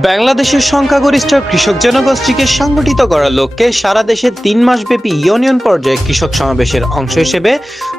বাংলাদেশের সংখ্যাগরিষ্ঠ কৃষক জনগোষ্ঠীকে সংগঠিত করার লক্ষ্যে সারা দেশে তিন মাসব্যাপী ইউনিয়ন পর্যায়ে কৃষক সমাবেশের অংশ হিসেবে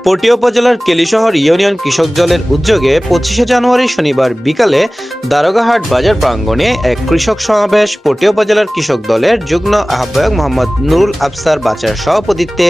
পটিয়া উপজেলার কেলিশহর ইউনিয়ন কৃষক দলের উদ্যোগে পঁচিশে জানুয়ারি শনিবার বিকালে দারোগাহাট বাজার প্রাঙ্গণে এক কৃষক সমাবেশ পটিয়া উপজেলার কৃষক দলের যুগ্ম আহ্বায়ক মোহাম্মদ নুরুল আফসার বাচার সভাপতিত্বে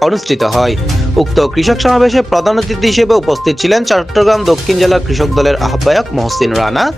অনুষ্ঠিত হয়। উক্ত কৃষক সমাবেশে প্রধান অতিথি হিসেবে উপস্থিত ছিলেন চট্টগ্রাম দক্ষিণ জেলা কৃষক দলের আহ্বায়ক মহসিন রানা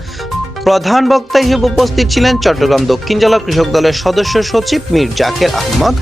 প্রধান বক্তা হিসেবে উপস্থিত ছিলেন চট্টগ্রাম দক্ষিণ জেলা কৃষক দলের সদস্য সচিব মীর জাকের আহমদ,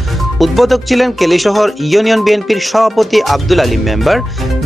উদ্বোধক ছিলেন কেলিশহর ইউনিয়ন বিএনপির সভাপতি আব্দুল আলী মেম্বার,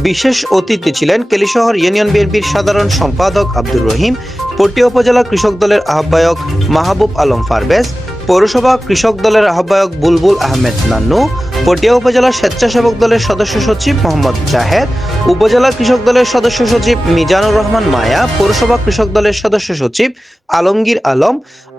বিশেষ অতিথি ছিলেন কেলিশহর ইউনিয়ন বিএনপির সাধারণ সম্পাদক আব্দুর রহিম পটিয়া উপজেলা কৃষক দলের আহ্বায়ক মাহবুব আলম ফারবেজ, পৌরসভা কৃষক দলের আহ্বায়ক বুলবুল আহমেদ নান্নু পটিয়া উপজেলা স্বেচ্ছাসেবক দলের সদস্য সচিব মোহাম্মদ জাহেদ, উপজেলা কৃষক দলের সদস্য সচিব মিজানুর রহমান মায়া, পৌরসভা কৃষক দলের সদস্য সচিব আলমগীর আলম,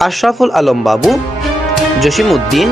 আশরাফুল আলম বাবু জসিম উদ্দিন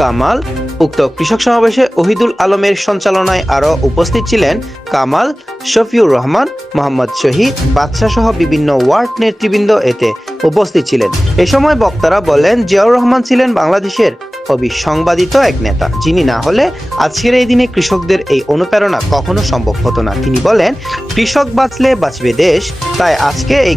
কামাল, উক্ত কৃষক সমাবেশে ওহিদুল আলমের সঞ্চালনায় আরও উপস্থিত ছিলেন কামাল, শফিউর রহমান, মোহাম্মদ শহীদ বাদশাহ সহ বিভিন্ন ওয়ার্ড নেতৃবৃন্দ এতে উপস্থিত ছিলেন। এ সময় বক্তারা বলেন, জিয়াউর রহমান ছিলেন বাংলাদেশের অবিসংবাদিত এক নেতা। যিনি না হলে আজকের এই দিনে কৃষকদের এই অনুপ্রেরণা কখনো সম্ভব হতো না। তিনি বলেন, কৃষক বাঁচলে বাঁচবে দেশ। তাই আজকে এই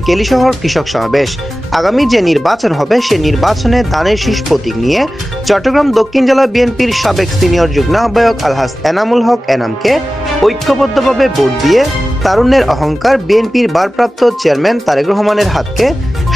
কেলিশহর কৃষক সমাবেশ। আগামী যে নির্বাচন হবে, সে নির্বাচনে দানের শীষ প্রতীক নিয়ে চট্টগ্রাম দক্ষিণ জেলা বিএনপির সাবেক সিনিয়র যুগ্ম আহ্বায়ক আলহাস এনামুল হক এনামকে ঐক্যবদ্ধভাবে ভোট দিয়ে, তারুণ্যের অহংকার বিএনপির ভারপ্রাপ্ত চেয়ারম্যান তারেক রহমানের হাতকে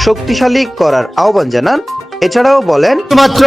শক্তিশালী করার আহ্বান জানান। এছাড়াও বলেন মাত্র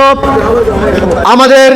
আমাদের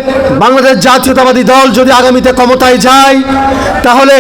বাংলাদেশ জাতীয়তাবাদী দল যদি আগামীতে ক্ষমতায় যায়, তাহলে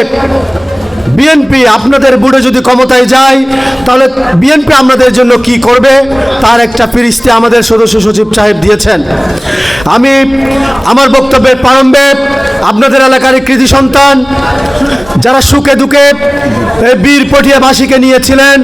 বিএনপি আপনাদের বুড়ে যদি ক্ষমতায় যায়, তাহলে বিএনপি আপনাদের জন্য কি করবে? তার একটা ফিরিস্তি আমাদের সদস্য সচিব সাহেব দিয়েছেন। আমি আমার বক্তব্যের প্রারম্ভে আপনাদের এলাকার কৃতি সন্তান যারা সুখে দুঃখে বীর পটিয়াবাসীকে নিয়েছিলেন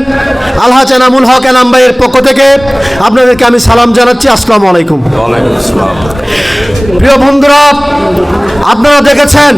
আলহাজ এনামুল হক এনাম ভাইয়ের পক্ষ থেকে আপনাদেরকে আমি সালাম জানাচ্ছি। আসসালামু আলাইকুম। প্রিয় বন্ধুরা আপনারা দেখেছেন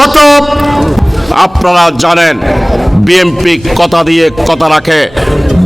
গত আপনারা জানেন বিএমপি কথা দিয়ে কথা রাখে।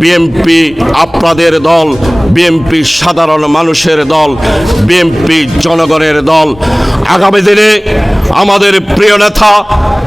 বিএমপি আপনাদের দল বিএমপি সাধারণ মানুষের দল, বিএনপি জনগণের দল। আগামী দিনে আমাদের প্রিয় নেতা,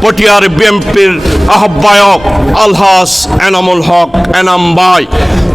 পটিয়ার বিএনপির আহ্বায়ক আলহাস এনামুল হক এনাম ভাই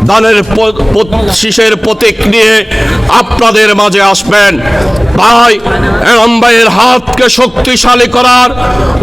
দানের শীষের প্রতীক নিয়ে আপনাদের মাঝে আসবেন। তাই এনাম ভাইয়ের হাতকে শক্তিশালী করার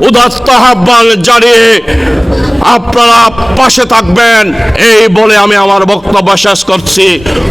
উদাত্ত আহ্বান জানিয়ে আপনারা পাশে থাকবেন। এই বলে আমি আমার বক্তব্য শেষ করছি।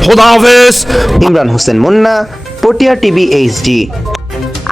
খুদা হাফেজ। Imran Hossain Munna Patiya TV HD.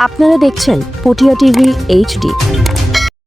আপনারা দেখছেন পটিয়া টিভি এইচডি।